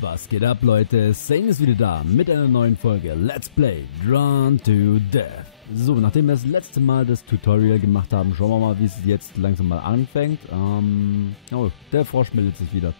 Was geht ab Leute? Sane ist wieder da mit einer neuen Folge Let's Play Drawn to Death. So, nachdem wir das letzte Mal das Tutorial gemacht haben, schauen wir mal, wie es jetzt langsam mal anfängt. Ähm, oh, der Frosch meldet sich wieder.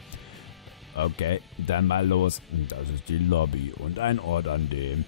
Okay, dann mal los. Das ist die Lobby und ein Ort an dem.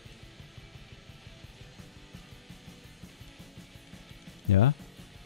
Ja?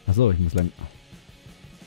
Achso, ich muss lang...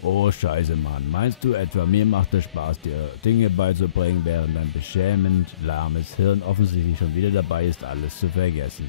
Oh scheiße Mann, meinst du etwa mir macht es Spaß dir Dinge beizubringen, während dein beschämend lahmes Hirn offensichtlich schon wieder dabei ist alles zu vergessen?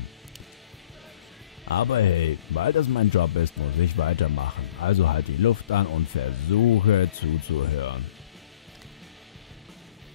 Aber hey, weil das mein Job ist, muss ich weitermachen, also halt die Luft an und versuche zuzuhören.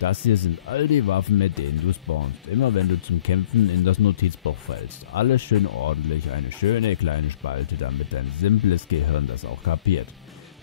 Das hier sind all die Waffen, mit denen du spawnst, immer wenn du zum Kämpfen in das Notizbuch fällst. Alles schön ordentlich, eine schöne kleine Spalte, damit dein simples Gehirn das auch kapiert.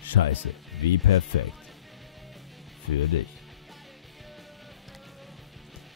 Scheiße, wie perfekt. Für dich.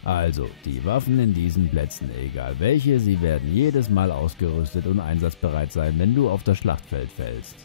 Also, die Waffen in diesen Plätzen, egal welche, sie werden jedes Mal ausgerüstet und einsatzbereit sein, wenn du auf das Schlachtfeld fällst.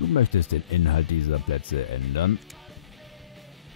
Du möchtest den Inhalt dieser Plätze ändern?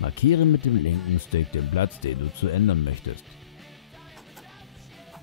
Markiere mit dem linken Stick den Platz, den du zu ändern möchtest.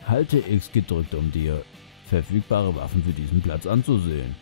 Halte X gedrückt, um dir verfügbare Waffen für diesen Platz anzusehen.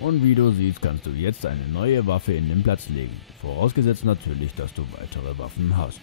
Und wie du siehst, kannst du jetzt eine neue Waffe in den Platz legen. Vorausgesetzt natürlich, dass du weitere Waffen hast.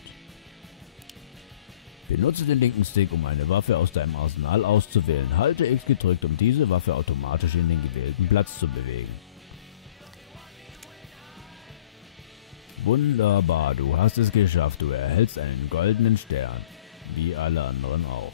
Benutze den linken Stick, um eine Waffe aus deinem Arsenal auszuwählen. Halte X gedrückt, um diese Waffe automatisch in den gewählten Platz zu bewegen. Wunderbar, du hast es geschafft. Du erhältst einen goldenen Stern. Wie alle anderen auch.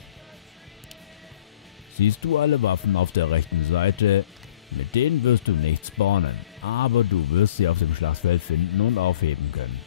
Siehst du alle Waffen auf der rechten Seite? Mit denen wirst du nicht spawnen, aber du wirst sie auf dem Schlachtfeld finden und aufheben können.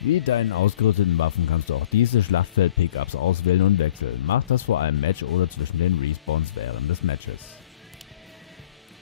Wie deinen ausgerüsteten Waffen kannst du auch diese Schlachtfeld-Pickups auswählen und wechseln. Mach das vor einem Match oder zwischen den Respawns während des Matches.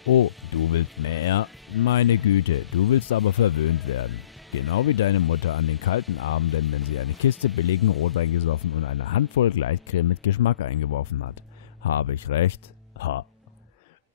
Oh, du willst mehr? Meine Güte, du willst aber verwöhnt werden. Genau wie deine Mutter an den kalten Abenden, wenn sie eine Kiste billigen Rotwein gesoffen und eine Handvoll Gleichcreme mit Geschmack eingeworfen hat. Habe ich recht? Ha.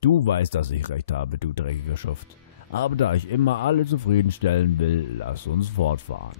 Du weißt, dass ich recht habe, du dreckiger Schuft. Aber da ich immer alle zufriedenstellen will, lass uns fortfahren.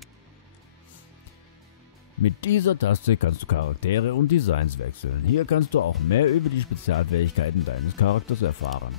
Mit dieser Taste kannst du Charaktere und Designs wechseln. Hier kannst du auch mehr über die Spezialfähigkeiten deines Charakters erfahren.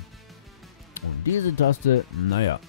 Und diese Taste, naja,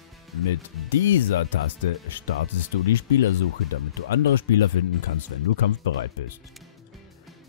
mit dieser Taste startest du die Spielersuche, damit du andere Spieler finden kannst, wenn du kampfbereit bist.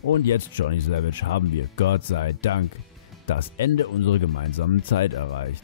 Und jetzt, Johnny Savage, haben wir, Gott sei Dank, das Ende unserer gemeinsamen Zeit erreicht.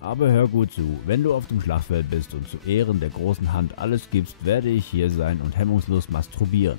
Aber hör gut zu, wenn du auf dem Schlachtfeld bist und zu Ehren der großen Hand alles gibst, werde ich hier sein und hemmungslos masturbieren.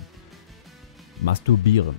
Masturbieren,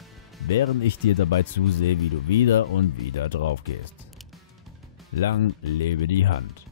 während ich dir dabei zusehe, wie du wieder und wieder drauf gehst. Lang lebe die Hand.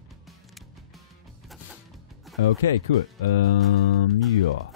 Okay, cool. Ähm, ja.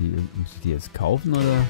Die, muss ich die jetzt kaufen oder?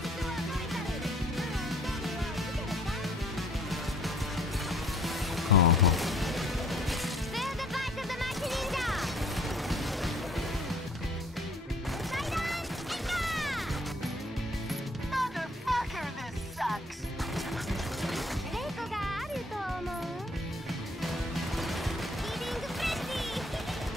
Aha. Spare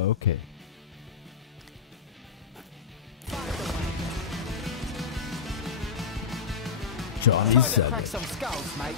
Okay. Johnny Trying to crack some skulls, mate.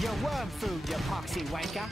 You're worm food, you poxy wanker.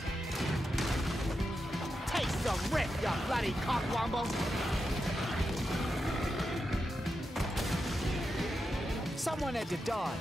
Taste the rip, you bloody cockwomble. Someone had to die.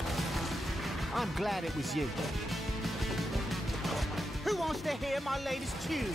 I'm glad it was you. hear my latest tune.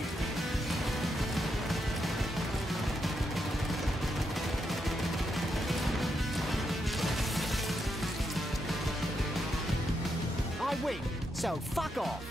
I win, so fuck off.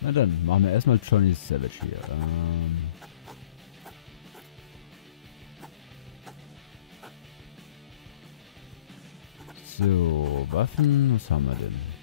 Na dann, machen wir erstmal Johnny Savage hier. Ähm so, Waffen, was haben wir denn?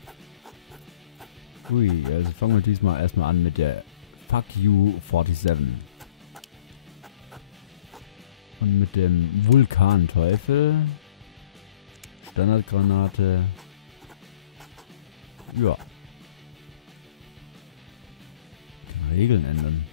Ui, also fangen wir diesmal erstmal an mit der Fuck You 47. Und mit dem Vulkanteufel. Standardgranate. Ja. Die Regeln ändern.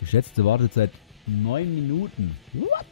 Geschätzte Wartezeit 9 Minuten. What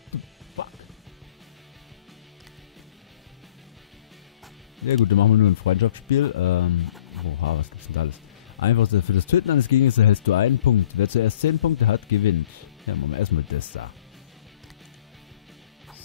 Ja gut, dann machen wir nur ein Freundschaftsspiel. Ähm, oha, was gibt's denn da alles? Einfach für das Töten eines Gegners erhältst du einen Punkt. Wer zuerst 10 Punkte hat, gewinnt. Ja, machen wir erstmal das da.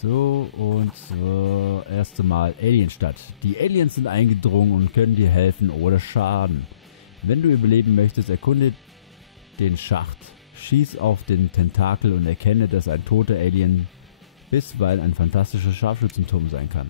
So, und so, erste Mal Alienstadt. Die Aliens sind eingedrungen und können dir helfen oder schaden. Wenn du überleben möchtest, erkunde den Schacht. Schieß auf den Tentakel und erkenne, dass ein toter Alien bisweilen ein fantastischer Scharfschützenturm sein kann.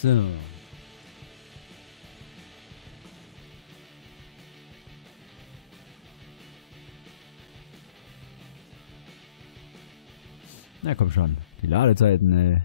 So. Na komm schon. Die Ladezeiten, ey.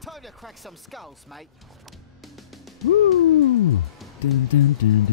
Time to crack some skulls, mate. Woo! Dun, dun, dun,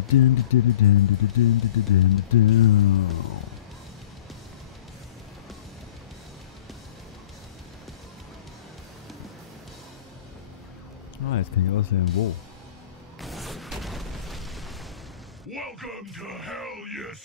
Ah, jetzt kann ich auswählen, wo.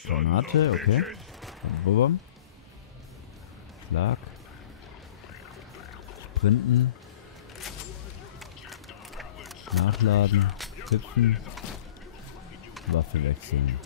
Granate, okay. Bobom. Schlag. Sprinten. Nachladen. Hüpfen. Waffe wechseln.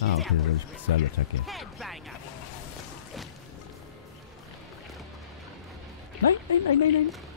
Ah, okay, das ist Spezialattacke. Nein, nein, nein, nein, nein.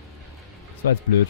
Das war jetzt blöd.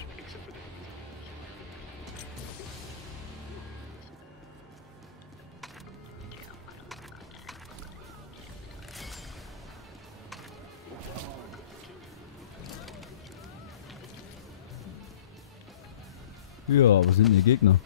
Ja, wo sind die Gegner?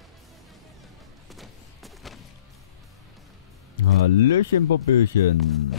Hallöchen, Popöchen.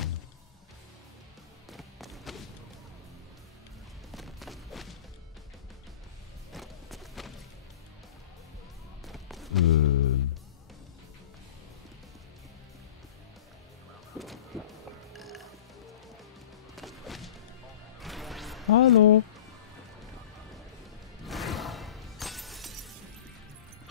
Hallo.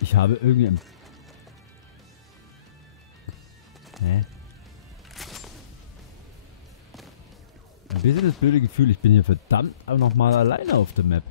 Ich habe irgendwie. Hä? Ein bisschen das blöde Gefühl, ich bin hier verdammt auch noch mal alleine auf der Map.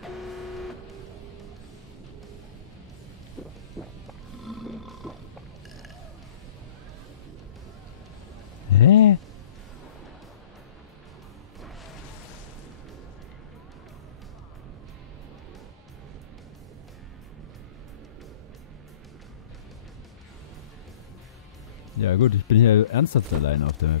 Ja gut, ich bin hier ernsthaft alleine auf der Map.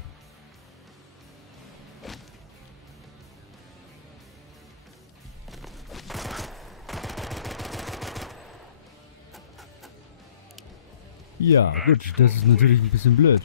Ja, gut, das ist natürlich ein bisschen blöd.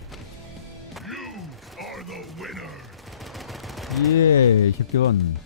Yay, ich hab gewonnen.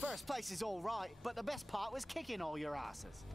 First place is all right, but the best part was kicking all your asses.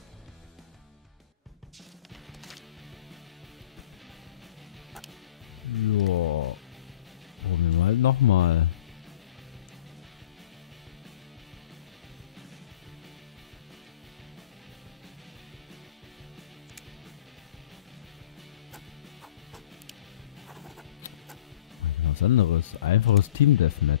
Was anderes. Einfaches Team Deathmatch.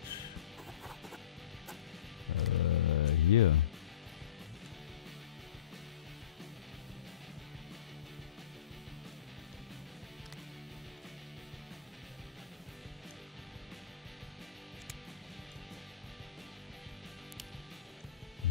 Äh, hier.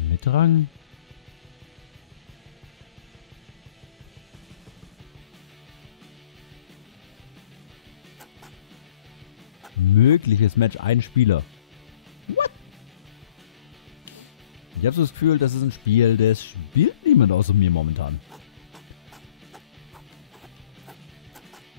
Mit Mögliches Match, ein Spieler. What? Ich habe so das Gefühl, das ist ein Spiel, das spielt niemand außer mir momentan.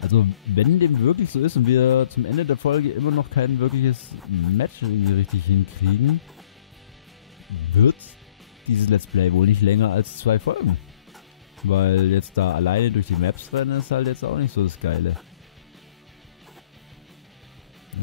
Also, wenn dem wirklich so ist und wir zum Ende der Folge immer noch kein wirkliches Match irgendwie richtig hinkriegen, wird dieses Let's Play wohl nicht länger als zwei Folgen. Weil jetzt da alleine durch die Maps rennen ist halt jetzt auch nicht so das Geile.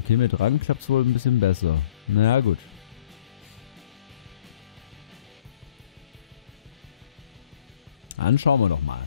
Okay, mit Rang klappt es wohl ein bisschen besser. Naja, gut. Dann schauen wir doch mal.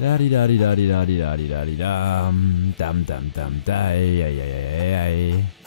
Da di da di da di da di da di da di dam dam dam dam dai ai ai ai ai.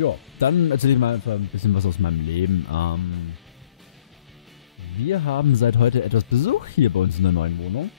Ja, dann erzähle ich mal einfach ein bisschen was aus meinem Leben. Ähm, wir haben seit heute etwas Besuch hier bei uns in der neuen Wohnung.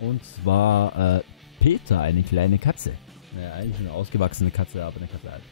Und zwar äh, Peter, eine kleine Katze. Naja, eigentlich eine ausgewachsene Katze, aber eine Katze halt.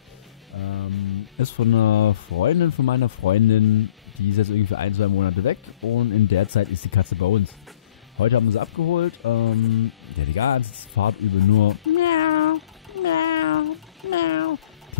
Ähm, ist von einer Freundin von meiner Freundin, die ist jetzt irgendwie für ein, zwei Monate weg und in der Zeit ist die Katze bei uns. Heute haben wir sie abgeholt. Ähm, die ganze Fahrt über nur.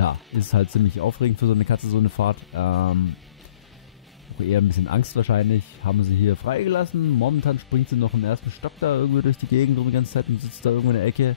Klar, ist halt ziemlich aufregend für so eine Katze, so eine Fahrt. Ähm, auch eher ein bisschen Angst wahrscheinlich. Haben sie hier freigelassen. Momentan springt sie noch im ersten Stock da irgendwie durch die Gegend rum die ganze Zeit und sitzt da irgendwo in der Ecke.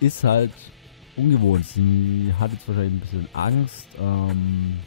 Ist halt ungewohnt. Sie hat jetzt wahrscheinlich ein bisschen Angst. Ähm,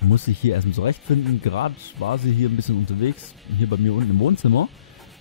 muss sich hier erstmal zurechtfinden. Gerade war sie hier ein bisschen unterwegs, hier bei mir unten im Wohnzimmer.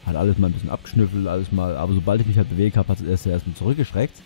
Hat alles mal ein bisschen abgeschnüffelt, alles mal, aber sobald ich mich halt bewegt habe, hat sie erst erstmal zurückgeschreckt.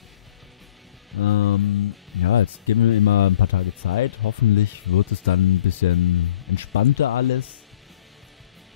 Ähm, ja, jetzt geben wir mal ein paar Tage Zeit. Hoffentlich wird es dann ein bisschen entspannter alles.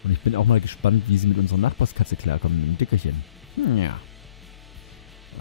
Und ich bin auch mal gespannt, wie sie mit unserer Nachbarskatze klarkommt, mit dem Dickerchen. Hm, ja.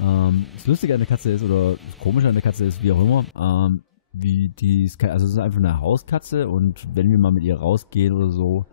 Ähm, das Lustige an der Katze ist, oder das Komische an der Katze ist, wie auch immer, ähm, wie die, ist also es ist einfach eine Hauskatze und wenn wir mal mit ihr rausgehen oder so,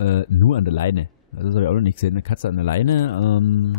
äh, nur an der Leine. Also das habe ich auch noch nicht gesehen. Eine Katze an der Leine, ähm,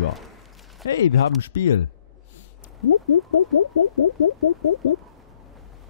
ja. Hey, wir haben ein Spiel.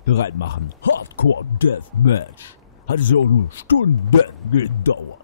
Bereit machen. Hardcore Deathmatch. Hat es ja auch nur Stunden gedauert.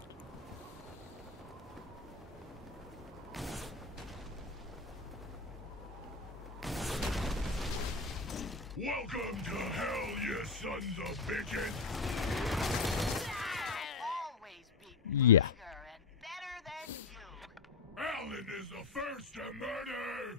Welcome to hell, you sons of bitches! always be Ja. bigger and better than you. Alan is the first to murder!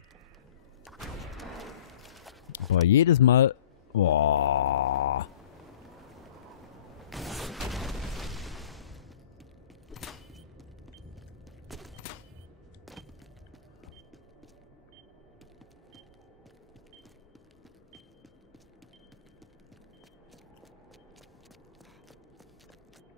Boah, jedes Mal. Boah.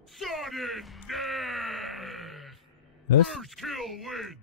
Sudden death! First kill wins!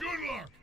Good luck!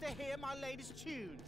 To hear my latest tune?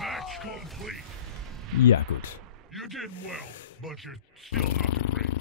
Match complete! Ja, gut. You did well, but you're still not great.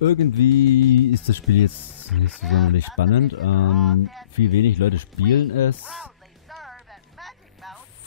irgendwie ist das Spiel jetzt nicht so sonderlich spannend. Ähm, viel wenig Leute spielen es.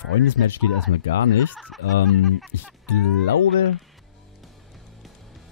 Freundesmatch geht erstmal gar nicht. Ähm, ich glaube.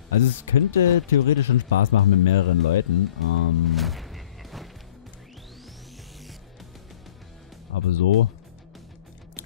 Also es könnte theoretisch schon Spaß machen mit mehreren Leuten. Ähm, aber so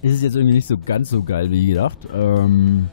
ist es jetzt irgendwie nicht so ganz so geil wie gedacht. Ähm,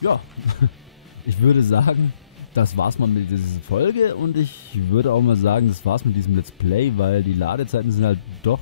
ja, ich würde sagen, das war's mal mit dieser Folge und ich würde auch mal sagen, das war's mit diesem Let's Play, weil die Ladezeiten sind halt doch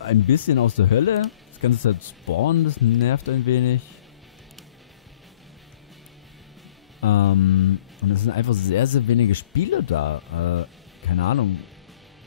ein bisschen aus der Hölle. Das ganze Zeit spawnen, das nervt ein wenig. Ähm, und es sind einfach sehr, sehr wenige Spiele da. Äh, keine Ahnung.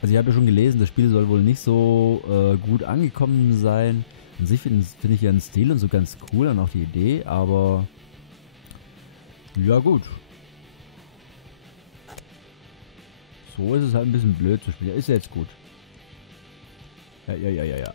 Also ich habe ja schon gelesen, das Spiel soll wohl nicht so äh, gut angekommen sein. An sich finde find ich ja den Stil und so ganz cool und auch die Idee, aber ja gut. So ist es halt ein bisschen blöd zu spielen. Ist jetzt gut. Ja, ja, ja, ja, ja.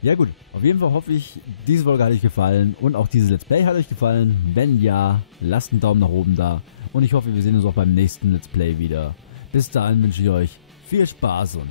Ja gut, auf jeden Fall hoffe ich, diese Folge hat euch gefallen und auch dieses Let's Play hat euch gefallen. Wenn ja, lasst einen Daumen nach oben da und ich hoffe, wir sehen uns auch beim nächsten Let's Play wieder. Bis dahin wünsche ich euch viel Spaß und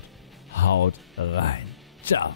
haut rein. Ciao.